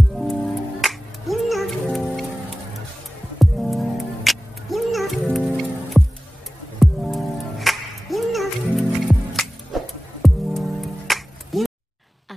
you.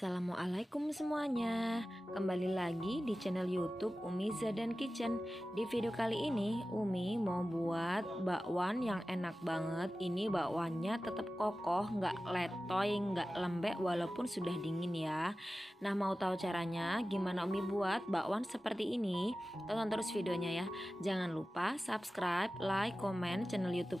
Assalamualaikum semuanya. Kembali lagi di channel youtube Umi Zadan Kitchen. Di video kali ini Umi mau buat bakwan yang enak banget. Ini bakwannya tetap kokoh Nggak letoy, nggak lembek Walaupun sudah dingin ya. Nah mau tahu caranya Gimana Umi buat bakwan seperti ini? Tonton terus videonya ya. Jangan lupa subscribe, like, komen channel youtube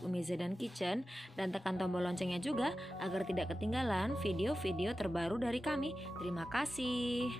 Umi Zadan Kitchen. Dan tekan tombol loncengnya juga Agar tidak ketinggalan video-video terbaru dari kami Terima kasih.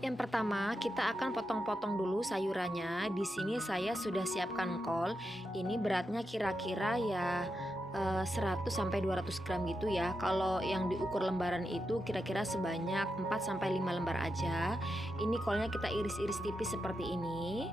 Yang pertama, kita akan potong-potong dulu sayurannya. Di sini saya sudah siapkan kol. Ini beratnya kira-kira ya 100 eh, sampai 200 gram gitu ya. Kalau yang diukur lembaran itu kira-kira sebanyak 4 sampai 5 lembar aja. Ini kolnya kita iris-iris tipis seperti ini.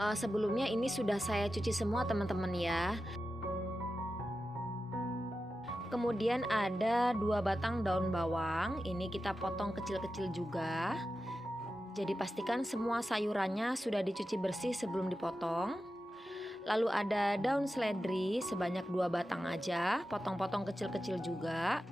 Uh, sebelumnya ini sudah saya cuci semua teman-teman ya. Kemudian ada dua batang daun bawang. Ini kita potong kecil-kecil juga. Jadi pastikan semua sayurannya sudah dicuci bersih sebelum dipotong. Lalu ada daun seledri sebanyak dua batang aja, potong-potong kecil-kecil juga.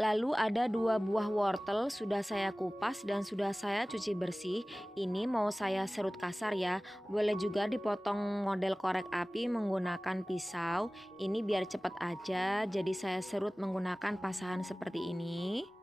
Lalu ada dua buah wortel sudah saya kupas dan sudah saya cuci bersih. Ini mau saya serut kasar ya. Boleh juga dipotong model korek api menggunakan pisau. Ini biar cepat aja. Jadi saya serut menggunakan pasahan seperti ini.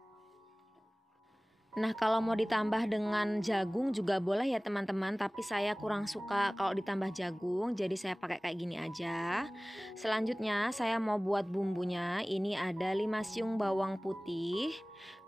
Nah, kalau mau ditambah dengan jagung juga boleh ya teman-teman, tapi saya kurang suka kalau ditambah jagung, jadi saya pakai kayak gini aja. Selanjutnya, saya mau buat bumbunya. Ini ada 5 siung bawang putih,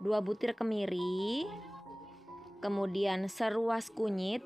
2 butir kemiri, kemudian seruas kunyit.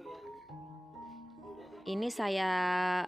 Ini saya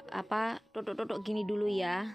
apa tutuk-tutuk gini dulu ya.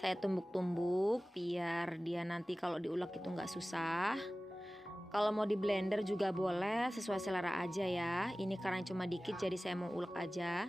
Saya tumbuk-tumbuk biar dia nanti kalau diulek itu nggak susah. Kalau mau di blender juga boleh sesuai selera aja ya. Ini karena cuma dikit jadi saya mau ulek aja.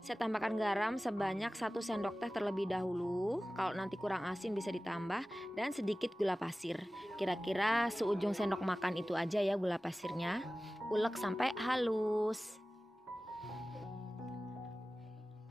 Saya tambahkan garam sebanyak 1 sendok teh terlebih dahulu. Kalau nanti kurang asin bisa ditambah dan sedikit gula pasir. Kira-kira seujung sendok makan itu aja ya gula pasirnya. Ulek sampai halus.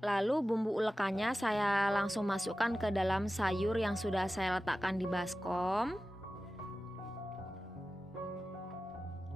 Lalu bumbu ulekannya saya langsung masukkan ke dalam sayur yang sudah saya letakkan di baskom.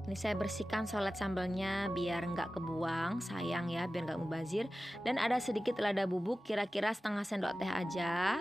Ini saya bersihkan solet sambalnya biar nggak kebuang, sayang ya, biar nggak mubazir. Dan ada sedikit lada bubuk, kira-kira setengah sendok teh aja.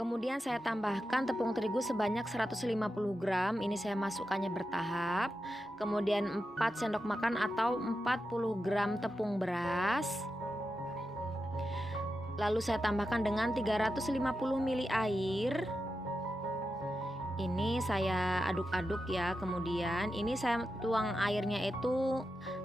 Kemudian saya tambahkan tepung terigu sebanyak 150 gram. Ini saya masukkannya bertahap. Kemudian 4 sendok makan atau 40 gram tepung beras. Lalu saya tambahkan dengan 350 ml air ini saya aduk-aduk ya kemudian ini saya tuang airnya itu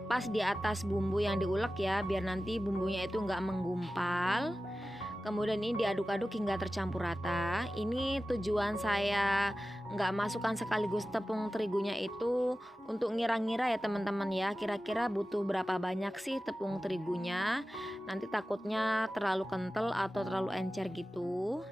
pas di atas bumbu yang diulek ya biar nanti bumbunya itu nggak menggumpal. Kemudian ini diaduk-aduk hingga tercampur rata. Ini tujuan saya nggak masukkan sekaligus tepung terigunya itu untuk ngira-ngira ya teman-teman ya. Kira-kira butuh berapa banyak sih tepung terigunya? Nanti takutnya terlalu kental atau terlalu encer gitu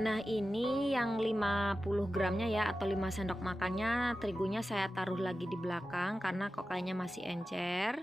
Nah ini yang 50 gramnya ya atau 5 sendok makannya terigunya saya taruh lagi di belakang karena kok kayaknya masih encer.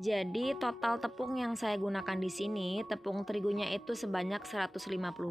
Jadi total tepung yang saya gunakan di sini tepung terigunya itu sebanyak 150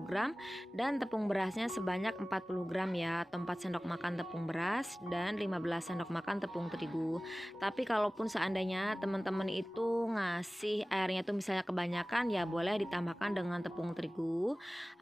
gram dan tepung berasnya sebanyak 40 gram ya atau 4 sendok makan tepung beras dan 15 sendok makan tepung terigu. Tapi kalaupun seandainya teman-teman itu ngasih airnya itu misalnya kebanyakan ya boleh ditambahkan dengan tepung terigu.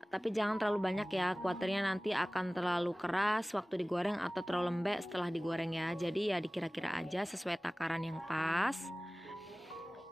Tapi jangan terlalu banyak ya khawatirnya nanti akan terlalu keras waktu digoreng atau terlalu lembek setelah digoreng ya jadi ya dikira-kira aja sesuai takaran yang pas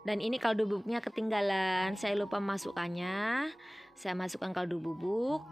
dan ini kaldu bubuknya ketinggalan saya lupa masukkannya saya masukkan kaldu bubuk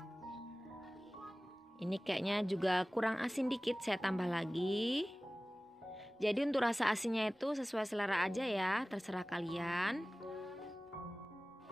Ini kayaknya juga kurang asin dikit, saya tambah lagi. Jadi untuk rasa asinnya itu sesuai selera aja ya, terserah kalian.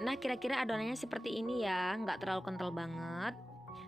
Nah kira-kira adonannya seperti ini ya, nggak terlalu kental banget.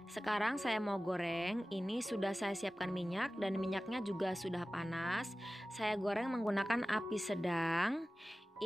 Sekarang saya mau goreng, ini sudah saya siapkan minyak dan minyaknya juga sudah panas. Saya goreng menggunakan api sedang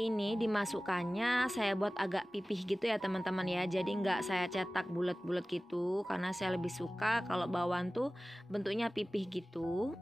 ini dimasukkannya saya buat agak pipih gitu ya teman-teman ya. Jadi nggak saya cetak bulat-bulat gitu karena saya lebih suka kalau bawang tuh bentuknya pipih gitu.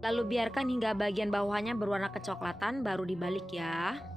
Lalu biarkan hingga bagian bawahnya berwarna kecoklatan baru dibalik ya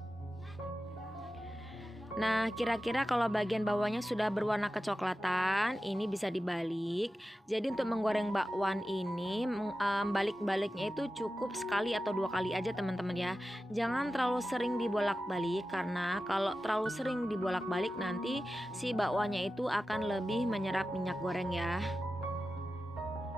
Nah, kira-kira kalau bagian bawahnya sudah berwarna kecoklatan, ini bisa dibalik. Jadi untuk menggoreng bakwan ini, um, balik-baliknya itu cukup sekali atau dua kali aja teman-teman ya. Jangan terlalu sering dibolak-balik karena kalau terlalu sering dibolak-balik nanti si bakwannya itu akan lebih menyerap minyak goreng ya.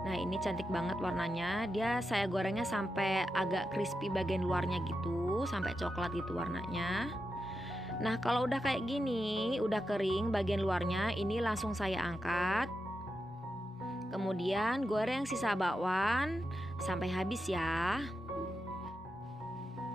Nah ini cantik banget warnanya Dia saya gorengnya sampai agak crispy bagian luarnya gitu Sampai coklat gitu warnanya Nah, kalau udah kayak gini, udah kering bagian luarnya, ini langsung saya angkat. Kemudian goreng sisa bakwan sampai habis ya.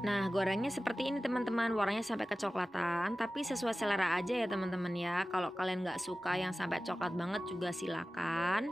Nah, gorengnya seperti ini teman-teman, warnanya sampai kecoklatan, tapi sesuai selera aja ya teman-teman ya. Kalau kalian nggak suka yang sampai coklat banget juga silakan.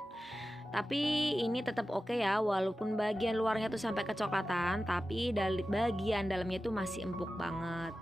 Tapi ini tetap oke okay ya, walaupun bagian luarnya tuh sampai kecoklatan, tapi bagian dalamnya itu masih empuk banget.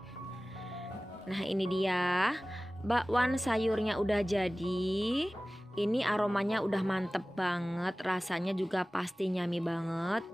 Nah ini dia. Bakwan sayurnya udah jadi. Ini aromanya udah mantep banget. Rasanya juga pasti nyami banget.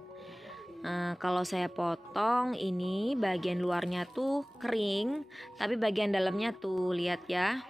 Nah, kalau saya potong ini bagian luarnya tuh kering Tapi bagian dalamnya tuh lihat ya.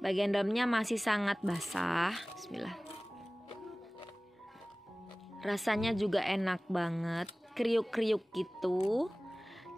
Bagian dalamnya masih sangat basah. Bismillah. Rasanya juga enak banget. Kriuk-kriuk gitu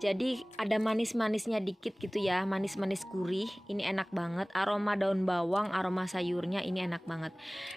jadi ada manis-manisnya dikit gitu ya, manis-manis gurih. Ini enak banget. Aroma daun bawang, aroma sayurnya ini enak banget.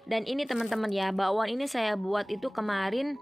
Dan ini teman-teman ya, bawang ini saya buat itu kemarin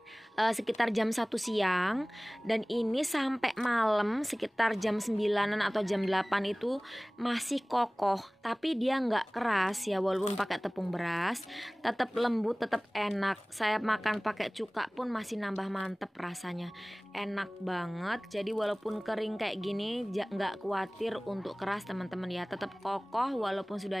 uh, sekitar jam 1 siang. Dan ini sampai malam sekitar jam 9 atau jam 8 itu masih kokoh. Tapi dia nggak keras ya walaupun pakai tepung beras. Tetap lembut tetap enak. Saya makan pakai cuka pun masih nambah mantep rasanya. Enak banget. Jadi walaupun kering kayak gini nggak khawatir untuk keras teman-teman ya. Tetap kokoh walaupun sudah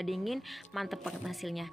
dingin mantep banget hasilnya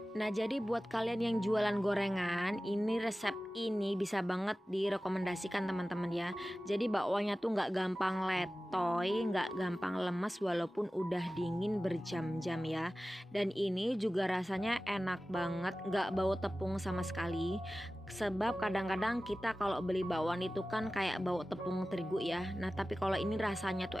Nah, jadi buat kalian yang jualan gorengan, ini resep ini bisa banget direkomendasikan teman-teman ya. Jadi bakwanya tuh nggak gampang letoy, nggak gampang lemes walaupun udah dingin berjam-jam ya. Dan ini juga rasanya enak banget, nggak bau tepung sama sekali. Sebab kadang-kadang kita kalau beli bakwan itu kan kayak bau tepung terigu ya. Nah, tapi kalau ini rasanya tuh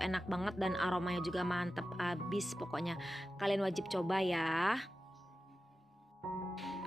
enak banget dan aromanya juga mantep abis pokoknya. Kalian wajib coba ya.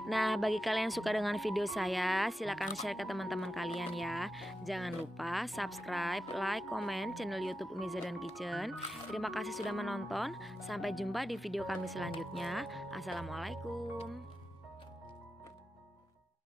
Nah, bagi kalian yang suka dengan video saya, silahkan share ke teman-teman kalian ya. Jangan lupa subscribe, like, komen channel YouTube Umiza dan Kitchen. Terima kasih sudah menonton. Sampai jumpa di video kami selanjutnya. Assalamualaikum.